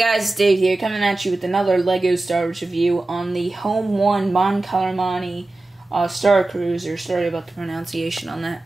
guys, Dave here, coming at you with another LEGO Star Wars review on the Home 1 Mon Calamari uh, Star Cruiser. Sorry about the pronunciation on that.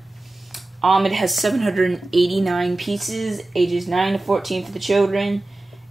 Um, it has 789 pieces, ages 9 to 14 for the children,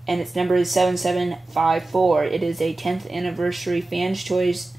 and its number is 7754. It is a 10th anniversary Fans Choice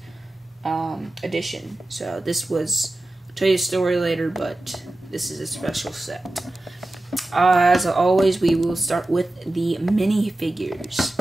um, edition. So this was, I'll tell you a story later, but this is a special set. Uh, as always, we will start with the minifigures.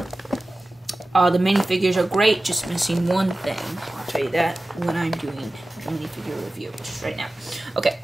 Uh, the minifigures are great, just missing one thing. I'll tell you that when I'm doing the minifigure review, which is right now. Okay,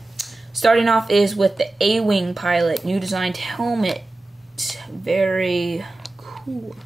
starting off is with the A-Wing pilot, new designed helmet. Very cool.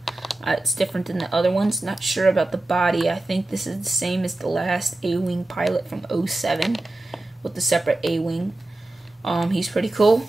Uh, it's different than the other ones. Not sure about the body. I think this is the same as the last A-Wing pilot from 07 with the separate A-Wing. Um, he's pretty cool.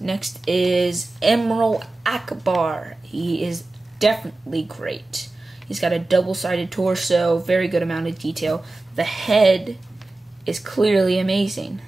Next is Admiral Ackbar. He is definitely great. He's got a double-sided torso, very good amount of detail. The head is clearly amazing.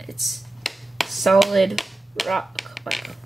It's solid rock.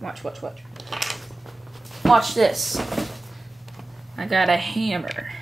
Watch, watch, watch. Watch this. I got a hammer.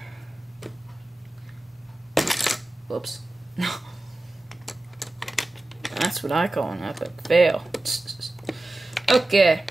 Whoops. No. That's what I call an epic fail. Okay.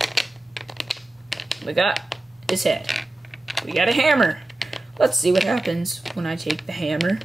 We got his head. We got a hammer. Let's see what happens when I take the hammer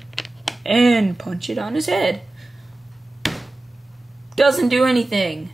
and punch it on his head. Doesn't do anything.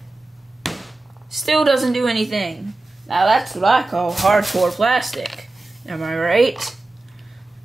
Still doesn't do anything. Now that's what I call hardcore plastic. Am I right?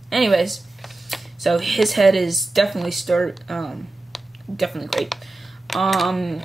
Anyways, so his head is definitely start um definitely great. Um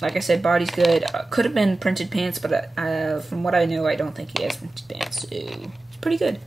like I said, body's good. Uh, could have been printed pants, but uh, from what I know, I don't think he has printed pants. So it's pretty good.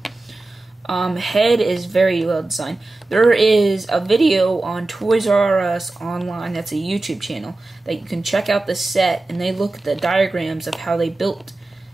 Um, head is very well designed. There is a video on Toys R Us online. That's a YouTube channel that you can check out the set, and they look at the diagrams of how they built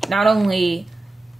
not only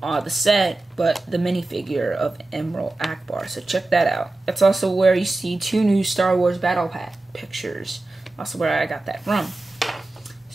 uh, the set but the minifigure of Admiral Ackbar. So check that out. That's also where you see two new Star Wars Battle Pack pictures. Also where I got that from.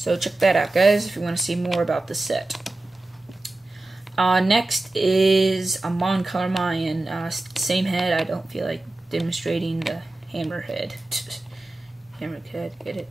So check that out, guys, if you want to see more about the set. Uh, next is a Mon Calamari, uh, same head. I don't feel like demonstrating the hammerhead. hammerhead, get it?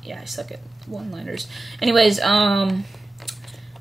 Yeah, I suck at one-liners. Anyways, um,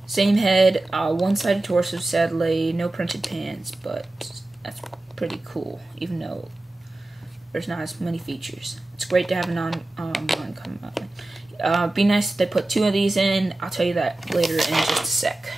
same head, uh, one-sided torso, sadly, no printed pants, but that's pretty cool, even though there's not as many features. It's great to have a Mon um, Calamari. Uh, be nice if they put two of these in. I'll tell you that later in just a sec.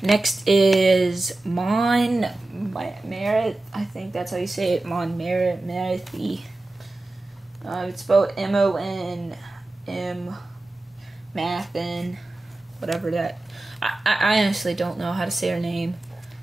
Next is Mon my Merit. I think that's how you say it. Mon Merit. Merithy. Uh, it's spelled M O N M Mathin. Whatever that. I, I honestly don't know how to say her name.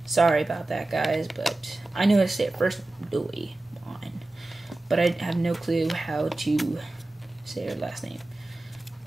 Sorry about that, guys, but I know how to say it first. Dewey. Mon. But I have no clue how to say her last name.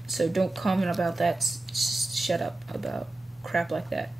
So don't comment about that. Just shut up about crap like that.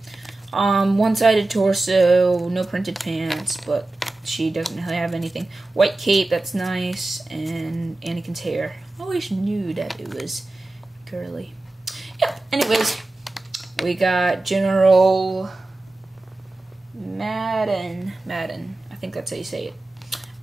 Um, one-sided torso, no printed pants, but she doesn't have anything. White cape, that's nice, and Anakin's hair. I always knew that it was girly. Yeah, anyways, we got General Madden. Madden, I think that's how you say it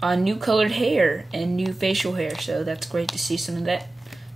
uh, new colored hair and new facial hair. So that's great to see some of that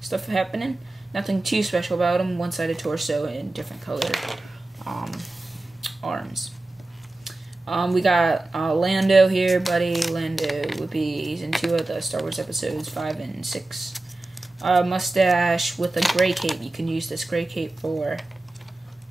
stuff happening. Nothing too special about him. One-sided torso and different colored um, arms. Um, we got uh, Lando here, buddy. Lando would be he's in two of the Star Wars episodes, five and six. Uh, mustache with a gray cape. You can use this gray cape for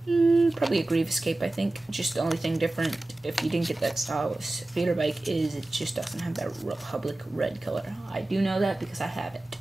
Mm, probably a Grievous cape, I think. Just the only thing different, if you didn't get that style with Speeder Bike, is it just doesn't have that Republic red color. I do know that because I have it.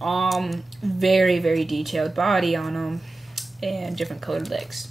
Um, very, very detailed body on them, and different colored legs.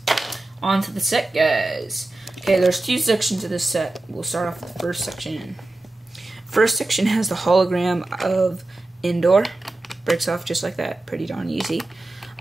On to the set, guys. Okay, there's two sections of this set. We'll start off with the first section. First section has the hologram of Endor. Breaks off just like that. Pretty darn easy.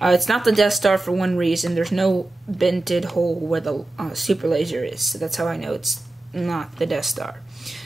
Uh, it's not the Death Star for one reason. There's no vented hole where the uh, super laser is, so that's how I know it's not the Death Star.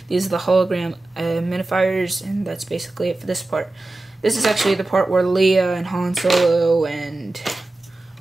These are the hologram uh, minifiers, and that's basically it for this part. This is actually the part where Leia and Han Solo and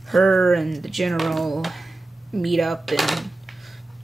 her and the General meet up and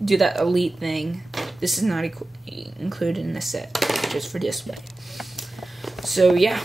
do that elite thing. This is not included in the set, just for display. So yeah.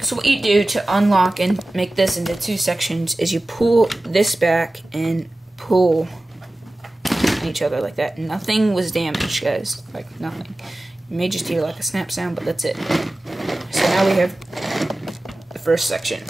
So what you do to unlock and make this into two sections is you pull this back and pull each other like that. Nothing was damaged, guys. Like nothing. You may just hear like a snap sound, but that's it. So now we have the first section.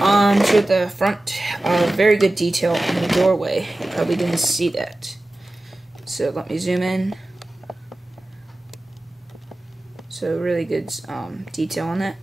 Um, to the front, uh, very good detail on the doorway. You probably didn't see that. So let me zoom in. So really good um, detail on that.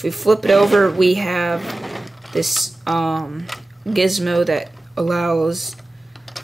If we flip it over, we have this um, gizmo that allows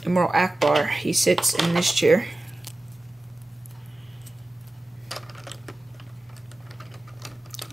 Admiral Ackbar. He sits in this chair.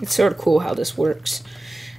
It's sort of cool how this works.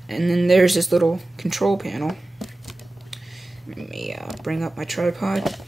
And then there's this little control panel. Let me uh, bring up my tripod.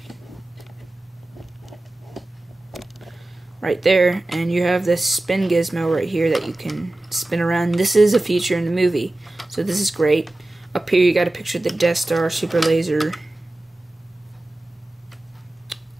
Right there, and you have this spin gizmo right here that you can spin around. This is a feature in the movie, so this is great. Up here you got a picture of the Death Star Super Laser.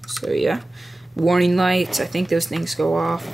So yeah, warning lights, I think those things go off.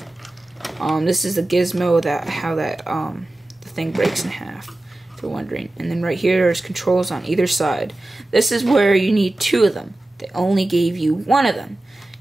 Um, this is the gizmo that how that um, the thing breaks in half If you're wondering. And then right here is controls on either side. This is where you need two of them. They only gave you one of them.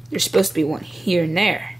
There's supposed to be one here and there.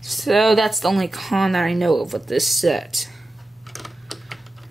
So that's the only con that I know of with this set.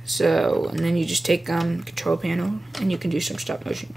So, and then you just take um control panel and you can do some stop motion.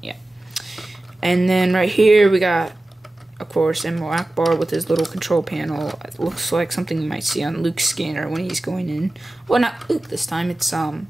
Yeah. And then right here we got of course, Admiral Ackbar with his little control panel. It looks like something you might see on Luke's scanner when he's going in. Well, not Luke this time. It's um